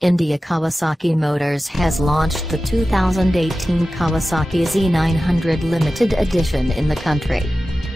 India Kawasaki Motors has launched the 2018 Kawasaki Z900 limited edition in the country.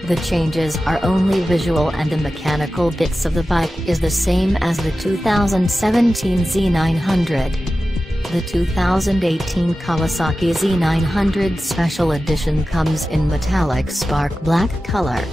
The changes are only visual and the mechanical bits of the bike is the same as the 2017 Z900. The 2018 Kawasaki Z900 Special Edition comes in metallic spark black color.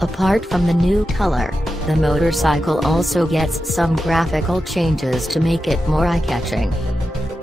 Apart from the new color, the motorcycle also gets some graphical changes to make it more eye-catching.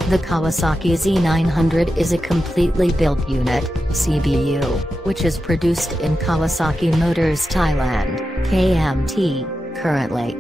The Kawasaki Z900 is a completely built unit, CBU, which is produced in Kawasaki Motors Thailand, KMT, currently.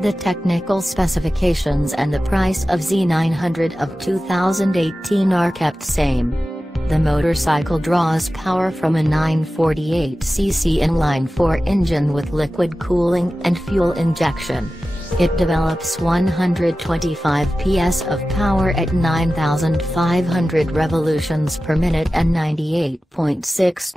The technical specifications and the price of Z900 of 2018 are kept same. The motorcycle draws power from a 948cc inline-4 engine with liquid cooling and fuel injection. It develops 125 PS of power at 9,500 revolutions per minute and 98.6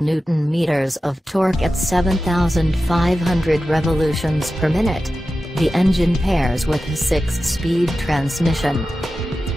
newton meters of torque at 7,500 revolutions per minute. The engine pairs with a 6-speed transmission.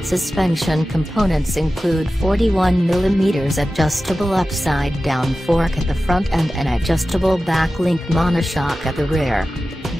Suspension components include 41mm adjustable upside-down fork at the front and an adjustable backlink monoshock at the rear.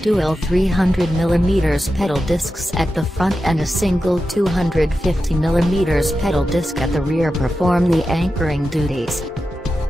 Dual 300mm pedal discs at the front and a single 250mm pedal disc at the rear perform the anchoring duties.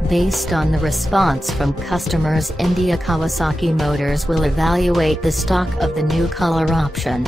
Based on the response from customers India Kawasaki Motors will evaluate the stock of the new color option.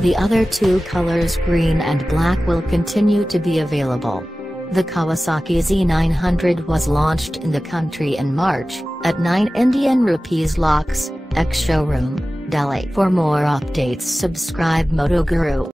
The other two colors green and black will continue to be available. The Kawasaki Z900 was launched in the country in March, at 9 Indian rupees lakhs, ex-showroom, Delhi. For more updates subscribe Moto Guru.